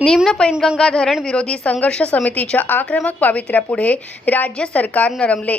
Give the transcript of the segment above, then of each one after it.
निम्न पैनगंगा धरण विरोधी संघर्ष समितीच्या आक्रमक पावित्र्यापुढे राज्य सरकार नरमले.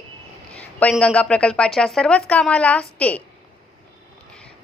पैनगंगा प्रकल्पाच्या सर्वच कामाला स्टे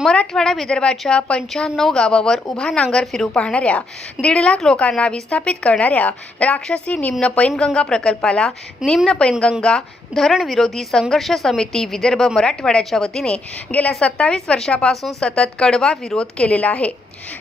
मराठवाडा विदर्भाच्या पंच्याण्णव गावावर उभा नांगर फिरू पाहणाऱ्या दीड लाख लोकांना विस्थापित करणाऱ्या राक्षसी निम्न पैनगंगा प्रकल्पाला निम्न पैनगंगा धरणविरोधी संघर्ष समिती विदर्भ मराठवाड्याच्या वतीने गेल्या सत्तावीस वर्षापासून सतत कडवा विरोध केलेला आहे.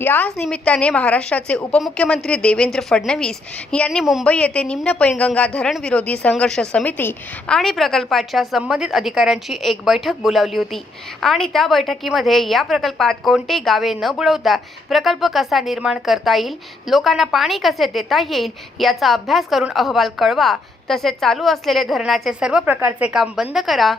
याच निमित्ताने महाराष्ट्राचे उपमुख्यमंत्री देवेंद्र फडणवीस यांनी मुंबई येथे निम्न पैनगंगा धरणविरोधी संघर्ष समिती आणि प्रकल्पाच्या संबंधित अधिकाऱ्यांची एक बैठक बोलावली होती आणि त्या बैठकीमध्ये या प्रकल्पात कोणती गावे न बुडवता प्रकल्प कसा निर्माण करता येईल लोकांना पाणी कसे देता येईल याचा अभ्यास करून अहवाल कळवा तसेच चालू असलेले धरणाचे सर्व प्रकारचे काम बंद करा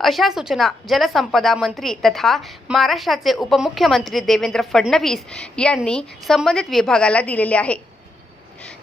अशा सूचना जलसंपदा मंत्री तथा महाराष्ट्राचे उपमुख्यमंत्री देवेंद्र फडणवीस यांनी संबंधित विभागाला दिलेले आहे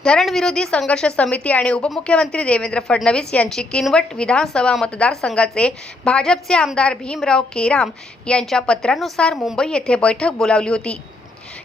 धरणविरोधी संघर्ष समिती आणि उपमुख्यमंत्री देवेंद्र फडणवीस यांची किनवट विधानसभा मतदारसंघाचे भाजपचे आमदार भीमराव केराम यांच्या पत्रानुसार मुंबई येथे बैठक बोलावली होती.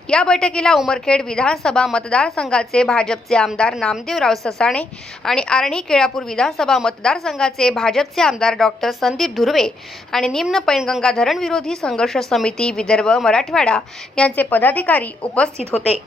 या बैठकीला उमरखेड विधानसभा मतदारसंघाचे भाजपचे आमदार नामदेवराव ससाणे आणि आर्णी केळापूर विधानसभा मतदारसंघाचे भाजपचे आमदार डॉक्टर संदीप धुर्वे आणि निम्न पैनगंगा धरणविरोधी संघर्ष समिती विदर्भ मराठवाडा यांचे पदाधिकारी उपस्थित होते.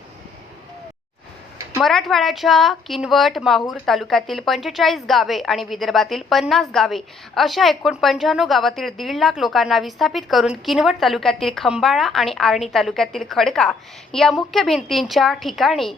मराठवाड्याच्या किनवट माहूर तालुक्यातील पंचेचाळीस गावे आणि विदर्भातील पन्नास गावे अशा एकूण पंच्याण्णव गावातील दीड लाख लोकांना विस्थापित करून किनवट तालुक्यातील खंबाळा आणि आर्णी तालुक्यातील खडका या मुख्य भिंतींच्या ठिकाणी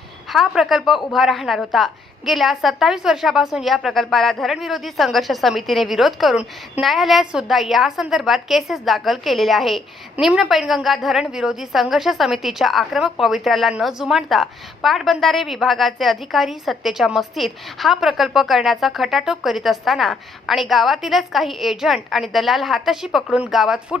हा प्रकल्प उभा राहणार होता. गेल्या सत्तावीस वर्षापासून या प्रकल्पाला धरणविरोधी संघर्ष समितीने विरोध करून न्यायालयात सुद्धा या संदर्भात केसेस दाखल केलेले आहे. निम्न पैनगंगा धरण विरोधी संघर्ष समितीच्या आक्रमक पवित्र्याला न जुमानता पाटबंधारे विभागाचे अधिकारी सत्तेच्या मस्तीत हा प्रकल्प करण्याचा खटाटोप करीत असताना आणि गावातीलच काही एजंट आणि दलाल हाताशी पकडून गावात फूट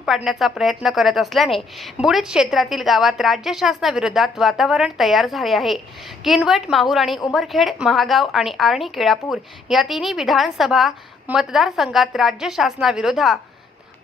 पाडण्याचा प्रयत्न करत असल्याने बुडीत क्षेत्रातील गावात राज्य शासनाविरोधात वातावरण तयार झाले आहे. किनवट माहूर आणि उमरखेड महागाव आणि आर्णी केळापूर या तिन्ही विधानसभा मतदारसंघात राज्य शासनाविरोधात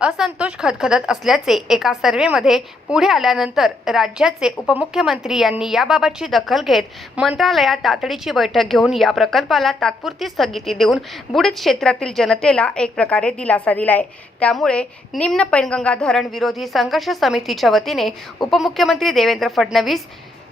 असंतोष खदखदत असल्याचे एका सर्व्हेमध्ये पुढे आल्यानंतर राज्याचे उपमुख्यमंत्री यांनी याबाबतची दखल घेत मंत्रालयात तातडीची बैठक घेऊन या प्रकल्पाला तात्पुरती स्थगिती देऊन बुडीत क्षेत्रातील जनतेला एक प्रकारे दिलासा दिलाय. त्यामुळे निम्न पैनगंगा धरण विरोधी संघर्ष समितीच्या वतीने उपमुख्यमंत्री देवेंद्र फडणवीस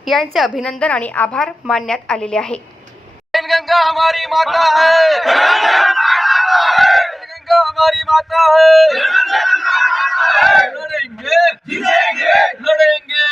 यांचे अभिनंदन आणि आभार मानण्यात आलेले आहे. गंगा हमारी माता है। गंगा हमारी माता है। लड़ेंगे। लड़ेंगे।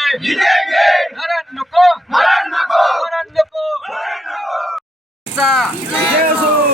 मरण नको मरण नको चा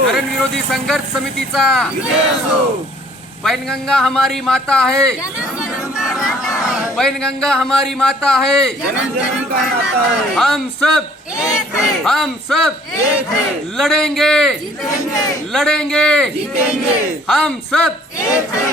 धरण विरोधी संघर्ष समितीचा। पैनगंगा हमारी माता है। पैनगंगा हमारी माता है। हम सब। हम सब लड़ेंगे। लड़ेंगे। हम सब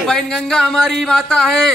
पैनगंगा हमारी माता है।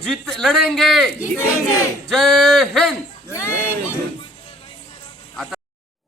जीत लड़ेंगे। जय हिंद।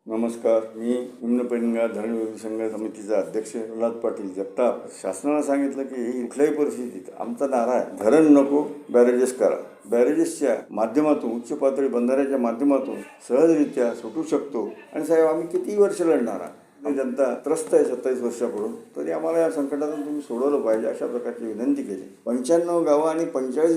नमस्कार मी निम्न पैनगंगा धरणविरोधी संघ समितीचा अध्यक्ष प्रल्हाद पाटील जगताप. शासनानं सांगितलं की ही कुठल्याही परिस्थितीत आमचा नारा आहे. धरण नको बॅरेजेस करा. बॅरेजेसच्या माध्यमातून उच्च पातळी बंधाऱ्याच्या माध्यमातून सहजरित्या सुटू शकतो. आणि साहेब आम्ही किती वर्ष लढणार? आहे जनता त्रस्त आहे सत्तावीस वर्षाकडून तरी आम्हाला या संकटातून तुम्ही सोडवलं पाहिजे अशा प्रकारची विनंती केली. पंच्याण्णव गावं आणि पंचेचाळीस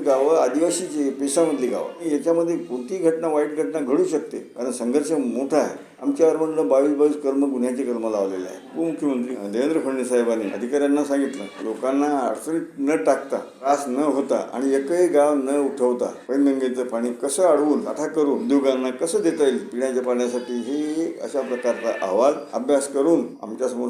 गावं आदिवासीची पेशामधली गावं याच्यामध्ये कोणतीही घटना वाईट घटना घडू शकते. कारण संघर्ष मोठा आहे. आमच्यावर म्हणलं बावीस बावीस कर्म गुन्ह्याचे कर्म लावलेले आहे उपमुख्यमंत्री देवेंद्र फडणवीस साहेबांनी अधिकाऱ्यांना सांगितलं लोकांना अडचणीत न टाकता त्रास न होता आणि एकही गाव न उठवता पैनगंगेचं पाणी कसं अडवून साठा करून उद्योगांना कसं देता येईल पिण्याच्या पाण्यासाठी हे अशा प्रकारचा अहवाल अभ्यास करून आमच्यासमोर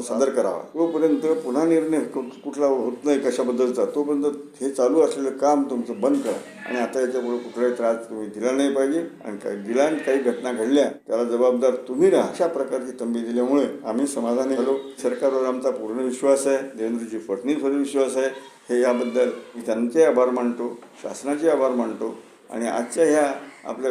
सादर करावा. तोपर्यंत पुन्हा निर्णय कुठला होत नाही कशाबद्दलचा. तोपर्यंत हे चालू असलेलं काम तुमचं बंद करा. आणि आता याच्यामुळे कुठलाही त्रास तुम्ही दिला नाही पाहिजे. आणि काही दिला आणि काही घटना घडल्या त्याला जबाबदार तुम्ही राहा. अशा प्रकारची तंबी दिल्यामुळे आम्ही समाधानी झालो. सरकारवर आमचा पूर्ण विश्वास आहे. देवेंद्रजी फडणवीसवर विश्वास आहे. हे याबद्दल मी त्यांचे आभार मानतो. शासनाचे आभार मानतो. आणि आजच्या ह्या आपल्या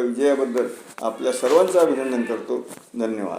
विजयाबद्दल आपल्या सर्वांचं अभिनंदन करतो. धन्यवाद.